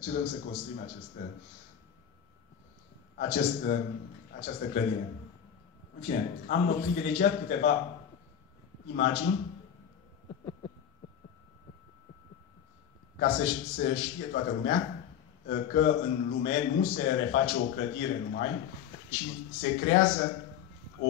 cerem să construim acest, acest, această clădire. În fine, am privilegiat câteva imagini ca să se știe toată lumea că în lume nu se reface o clădire numai, ci se creează o,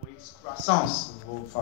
o excroissance, o,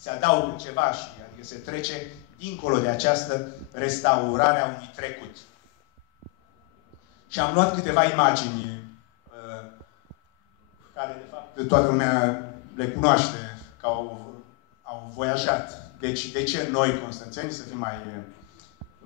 se adaugă ceva și adică se trece dincolo de această restaurare a unui trecut. Și am luat câteva imagini uh, care, de fapt, toată lumea le cunoaște, că au, au voiajat. Deci, de ce noi, constanțeni, să fim mai uh,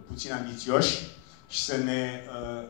puțin ambițioși și să ne... Uh,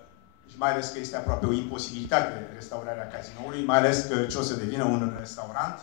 și mai ales că este aproape o imposibilitate restaurarea cazinoului, mai ales că ce o să devină un restaurant,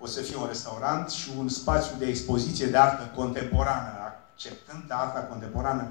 o să fie un restaurant și un spațiu de expoziție de artă contemporană, acceptând că arta contemporană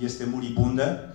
este muribundă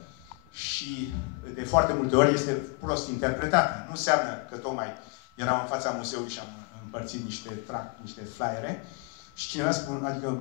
și de foarte multe ori este prost interpretată. Nu înseamnă că tocmai eram în fața muzeului și am împărțit niște trac, niște flyere și cineva spune, adică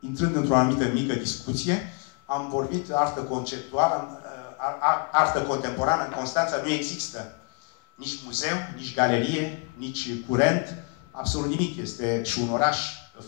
intrând într-o anumită mică discuție, am vorbit artă conceptuală, artă contemporană în Constanța nu există. Nici muzeu, nici galerie, nici curent, absolut nimic. Este și un oraș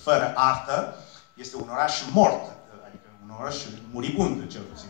fără artă, este un oraș mort, adică un oraș muribund, cel puțin.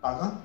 Pardon?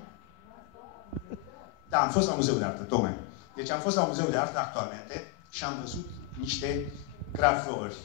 Da, am fost la Muzeul de Artă, tocmai. Deci am fost la Muzeul de Artă actualmente și am văzut niște gravuri.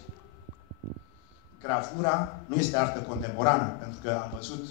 Gravura nu este artă contemporană, pentru că am văzut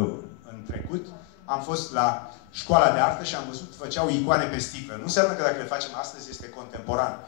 uh, în trecut, am fost la școala de artă și am văzut, făceau icoane pe sticlă. Nu înseamnă că dacă le facem astăzi este contemporan.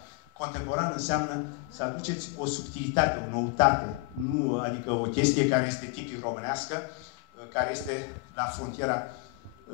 Contemporan înseamnă să aduceți o subtilitate, o noutate, nu, adică o chestie care este tipic românească, uh, care este la frontiera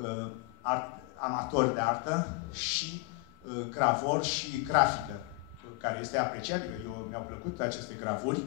uh, art, amator de artă și uh, gravor și grafică, care este apreciabilă. Eu mi-au plăcut aceste gravuri,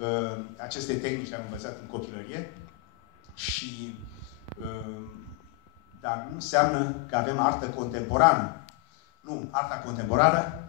uh, aceste tehnici am învățat în copilărie și uh, dar nu înseamnă că avem artă contemporană. Nu, arta contemporană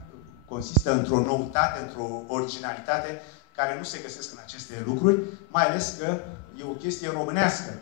consistă într-o noutate, într-o originalitate care nu se găsesc în aceste lucruri, mai ales că e o chestie românească.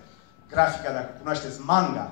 Grafica, dacă cunoașteți manga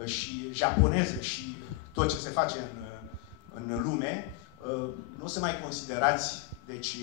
uh, și japoneză și tot ce se face în, uh, în lume, uh, nu o să mai considerați, deci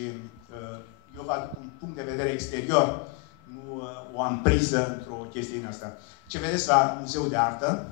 eu vă aduc un punct de vedere exterior, nu o ampriză într-o chestie din asta. Ce vedeți la Muzeul de Artă,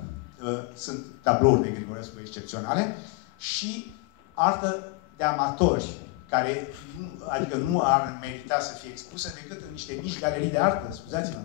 sunt tablouri de Grigorescu excepționale și artă de amatori, care nu, adică nu ar merita să fie expusă decât în niște mici galerii de artă, scuzați-mă.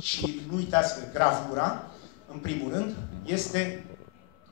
Și nu uitați că gravura, în primul rând, este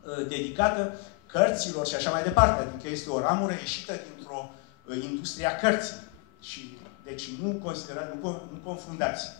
uh, dedicată cărților și așa mai departe. Adică este o ramură ieșită dintr-o uh, industrie a cărții. Și, deci nu considerați, nu, nu confundați.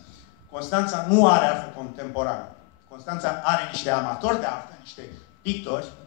Constanța nu are artă contemporană. Constanța are niște amatori de artă, niște pictori, Uh,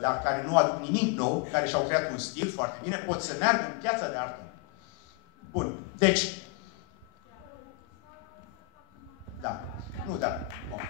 dar care nu aduc nimic nou, care și-au creat un stil foarte bine, pot să meargă în piața de artă. Bun. Deci, da. Nu, da. Bun.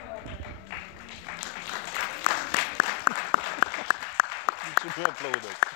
Nici nu aplaudați.